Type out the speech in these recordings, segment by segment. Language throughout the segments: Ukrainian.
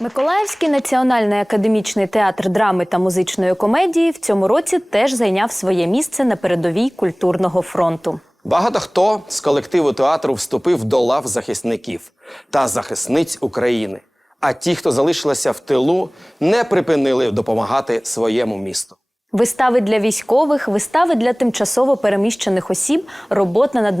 Миколаївський національний академічний театр драми та музичної комедії в цьому році теж зайняв своє місце на передовій культурного фронту. Багато хто з колективу театру вступив до лав захисників та захисниць України. А ті, хто залишилися в тилу, не припинили допомагати своєму місту. Вистави для військових, вистави для тимчасово переміщених осіб, робота над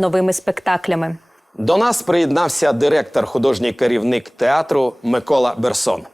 новими спектаклями. До нас приєднався директор, художній керівник театру Микола Берсон.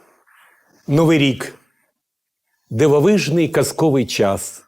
Новий рік дивовижний казковий час.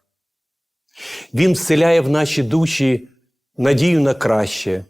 Він вселяє в наші душі надію на краще,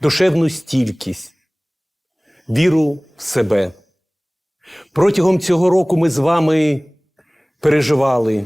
душевну стількість, віру в себе. Протягом цього року ми з вами переживали,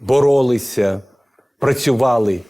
боролися, працювали,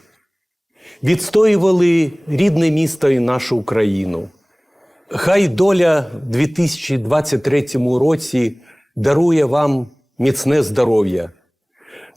відстоювали рідне місто і нашу Україну. Хай доля в 2023 році дарує вам міцне здоров'я,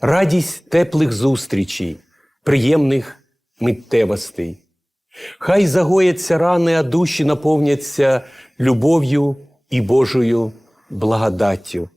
радість теплих зустрічей, приємних миттєвостей. Хай загояться рани, а душі наповняться любов'ю і Божою благодаттю.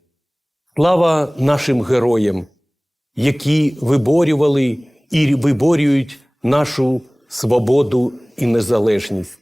Слава нашим героям, які виборювали і виборюють нашу свободу і незалежність.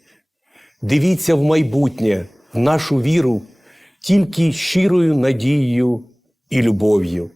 Дивіться в майбутнє, в нашу віру тільки щирою надією і любов'ю.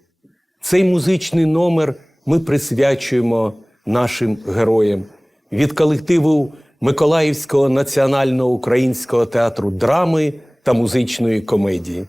Цей музичний номер ми присвячуємо нашим героям від колективу Миколаївського національного українського театру драми та музичної комедії.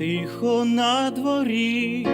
Тихо на дворі,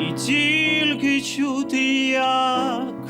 і тільки чути, як,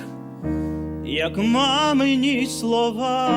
як мамині слова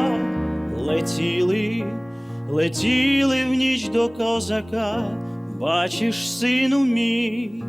летіли, летіли в ніч до козака, бачиш, сину мій,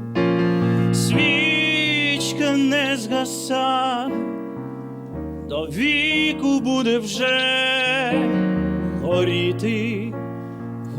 свічка не згаса, до віку буде вже горіти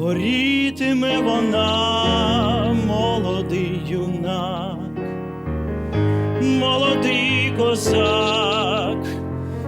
горітиме вона, молодий юнак, молодий козак,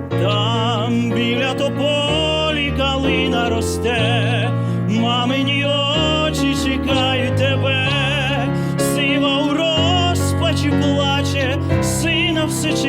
там біля тополі калина росте,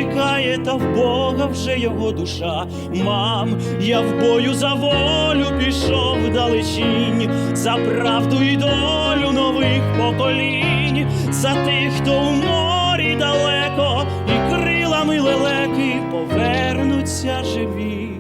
чекає, та в Бога вже його душа. Мам, я в бою за волю пішов вдалечінь, за правду і долю нових поколінь, за тих, хто у морі далеко, і крилами лелеки повернуться живі.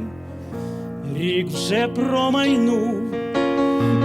Рік вже промайнув,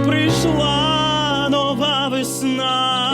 прийшла нова весна,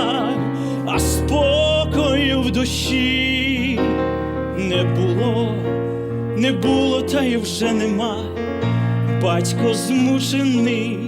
а спокою в душі не було, не було, та й вже нема. Батько змушений,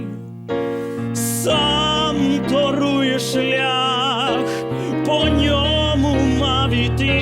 сам торує шлях, по ньому мав іти.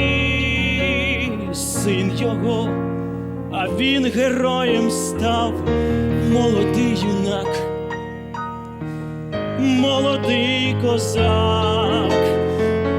Син його, а він героєм став. Молодий юнак молодий козак,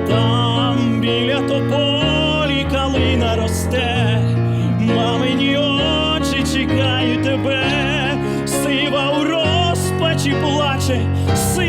там біля тополі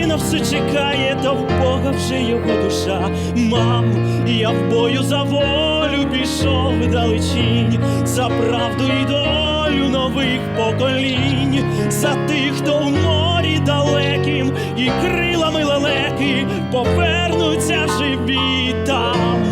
сина все чекає, та в Бога вже його душа. Мам, я в бою за волю пішов вдалечінь, за правду і долю нових поколінь, за тих, хто в морі далеким і крилами лелеки повернуться живі там,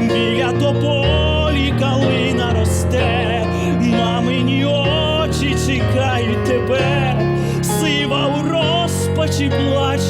біля тополі калина росте, мамині очі чекають тебе, сива у розпачі плаче,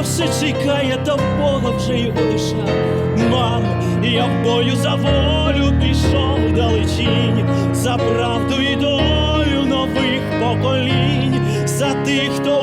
все чекає, та в Бога вже його душа. Мам, я в бою за волю пішов далечінь, за правду і долю нових поколінь, за тих, хто